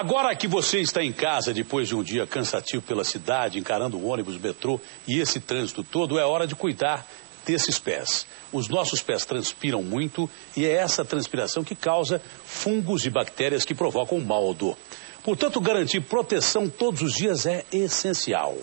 Agora que você está em casa depois de um dia cansativo pela cidade, encarando o ônibus, metrô e esse trânsito todo, é hora de cuidar desses pés. Os nossos pés transpiram muito e é essa transpiração que causa fungos e bactérias que provocam mau odor. Portanto, garantir proteção todos os dias é essencial.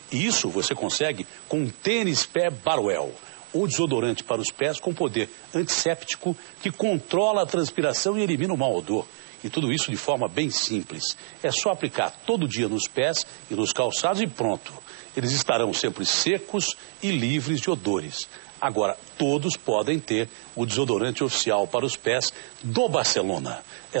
E isso você consegue com um tênis pé Baruel, o desodorante para os pés com poder antisséptico que controla a transpiração e elimina o mau odor. E tudo isso de forma bem simples. É só aplicar todo dia nos pés e nos calçados e pronto. Eles estarão sempre secos e livres de odores. Agora, todos podem ter o desodorante oficial para os pés do Barcelona. É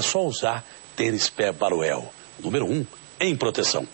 só usar tênis pé Baruel, número um em proteção.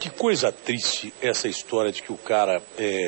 Que coisa triste essa história de que o cara é,